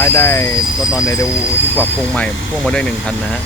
ท้ายได้รถนอนในเดวูที่ปรับปรุงใหม่พ่วงมาได้หนึ่งคันนะฮะ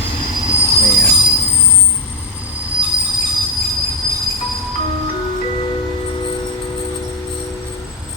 นี่ฮะ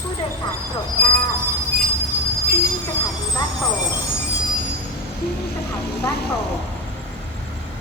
ผู้โดยสารโปรดทราบที่นี่สถานีบ้านโป่งที่นี่สถานีบ้านโป่ง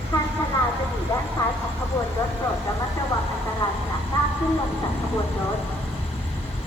ทางชลาจะอยู่ด้านซ้ายของขบวนรถโปรดระมัดระวังอันตรายขณะก้าวขึ้นลงจากขบวนรถ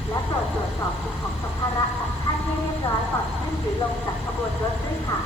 และโปรดตรวจสอบสิ่งของสัมภาระ ร้อยต่อนขึ้นหรือลงจากขบวนรถด้วยค่ะ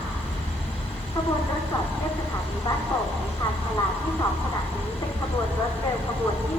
ขบวนรถจอดเทียบสถานีบ้านโป่งในชานชาลาที่สองขณะนี้เป็นขบวนรถเร็วขบวนที่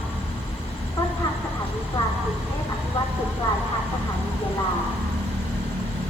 169ต้นทางสถานีกลางกรุงเทพอภิวัตรจุดปลายทางสถานียลา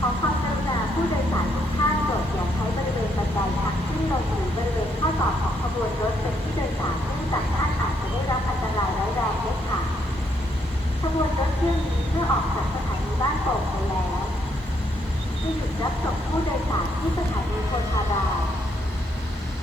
ขอความกรุณาผู้โดยสารทุกท่านโปรดอย่าใช้บริเวณบันไดทางขึ้นลงหรือบริเวณข้อต่อของขบวนรถเป็นที่โดยสารเนื่องจากท่านอาจจะได้รับอันตรายร้ายแรงด้วยค่ะขบวนรถเที่ยวนี้เมื่อออกจากสถานีบ้านโป่งไปแล้วจะหยุด รับส่งผู้โดยสารที่สถานีโพธาราม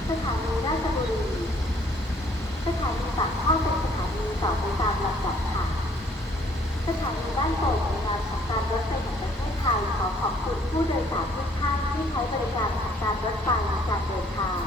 สถานีราชบุรี สถานีปากท่อเป็นสถานีต่อไปตามลำดับค่ะ สถานีบ้านโป่งในนามของการรถไฟแห่งประเทศไทยขอขอบคุณผู้โดยสารทุกท่านที่ใช้บริการของการรถไฟในการเดินทาง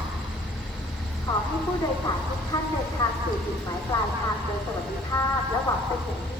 ขอให้ผู้โดยสารทุกท่านเดินทางสู่จุดหมายปลายทางโดยสวัสดิภาพและหวังเป็นอย่างยิ่งว่าในการเดินทาง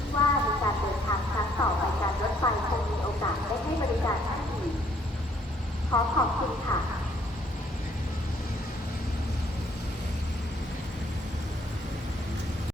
ครั้ง 好处。